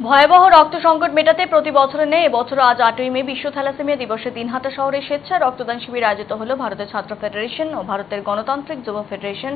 ভয়াবহ রক্ত সংকট মেটাতে প্রতি বছরের নেই এবছর আজ আটই মে বিশ্ব থ্যালাসেমিয়া দিবসে দিনহাটা শহরে স্বেচ্ছা রক্তদান শিবির আয়োজিত হল ভারতের ছাত্র ফেডারেশন ও ভারতের গণতান্ত্রিক যুব ফেডারেশন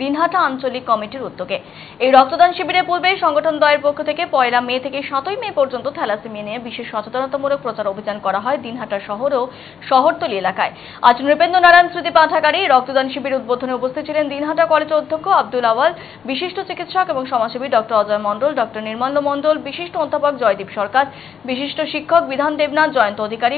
দিনহাটা আঞ্চলিক কমিটির উদ্যোগে। এই রক্তদান শিবিরের পূর্বে সংগঠন দয়ের পক্ষ থেকে পয়লা মে থেকে সাতই মে পর্যন্ত থ্যালাসেমিয়া নিয়ে বিশেষ সচেতনতামূলক প্রচার অভিযান করা হয় দিনহাটা শহর ও শহরতলি এলাকায়। আজ নৃপেন্দ্র নারায়ণ স্মৃতি পাঠাগারে রক্তদান শিবির উদ্বোধনে উপস্থিত ছিলেন দিনহাটা কলেজ অধ্যক্ষ আব্দুল আওয়াল, বিশিষ্ট চিকিৎসক এবং সমাজসেবী ডক্টর অজয় মণ্ডল, ডক্টর নির্মল্য মণ্ডল, বিশিষ্ট অধ্যাপক জয়দীপ সরকার, বিশিষ্ট শিক্ষক বিধান দেবনাথ, জয়ন্ত অধিকারী,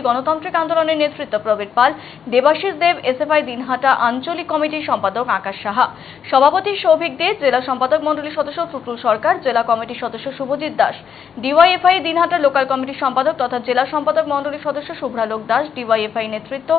গণতান্ত্রিক আন্দোলনের নেতৃত্ব প্রবীর পাল, দেবাশিস দেব, এসএফআই দিনহাটা, আঞ্চলিক কমিটির সম্পাদক আকাশ সাহা, সভাপতি সৌভিক দে, জেলা সম্পাদক মণ্ডলীর সদস্য টুটুল সরকার, জেলা কমিটির সদস্য শুভজিৎ দাস, ডিওয়াইএফআই দিনহাটা লোকাল কমিটির সম্পাদক তথা জেলা সম্পাদক মণ্ডলীর সদস্য শুভ্রালোক দাস, ডিওয়াইএফআই নেতৃত্ব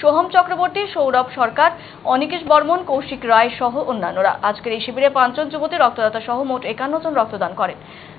সোহম চক্রবর্তী, সৌরভ সরকার, অনিকেশ বর্মন, কৌশিক রায় সহ অন্যান্যরা। আজকের এই শিবিরে পাঁচজন যুবতী রক্তদাতা সহ মোট একান্ন জন রক্তদান করেন।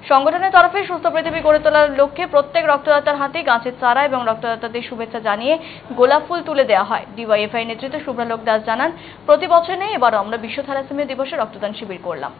সংগঠনের তরফে সুস্থ পৃথিবী গড়ে তোলার লক্ষ্যে প্রত্যেক রক্তদাতার হাতে গাছের চারা এবং রক্তদাতাদের শুভেচ্ছা জানিয়ে গোলাপ ফুল তুলে দেওয়া হয়। ডিওয়াইএফআই নেতৃত্বে শুভ্রালোক দাস জানান, প্রতি বছর নেই, এবারও আমরা বিশ্ব থ্যালাসেমিয়া দিবসে রক্তদান শিবির করলাম।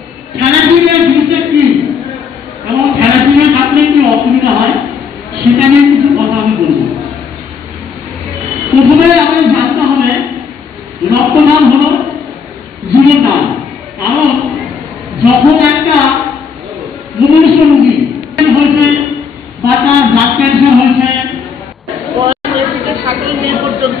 সাতই মে পর্যন্ত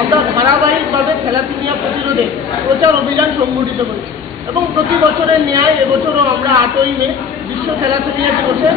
আমরা ধারাবাহিকভাবে থ্যালাসেমিয়া প্রতিরোধে প্রচার অভিযান সংগঠিত করেছি। এবং প্রতি বছরের ন্যায় এবছরও আমরা আটই মে বিশ্ব থ্যালাসেমিয়া দিবসে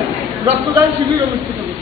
রক্তদান শিবির অনুষ্ঠিত করি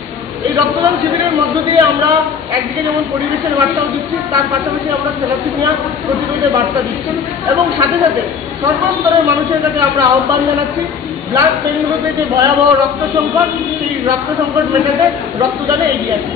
এই রক্তদান শিবিরের মধ্য দিয়ে আমরা একদিকে যেমন পরিবেশের বার্তাও দিচ্ছি, তার পাশাপাশি আমরা থ্যালাসেমিয়া প্রতিরোধে বার্তা দিচ্ছি এবং সাথে সাথে সর্বস্তরের মানুষের কাছে আমরা আহ্বান জানাচ্ছি, ব্লাড পেনগুলোতে যে ভয়াবহ রক্ত সংকট, সেই রক্ত সংকট মেটাতে রক্তদানে এগিয়ে আসি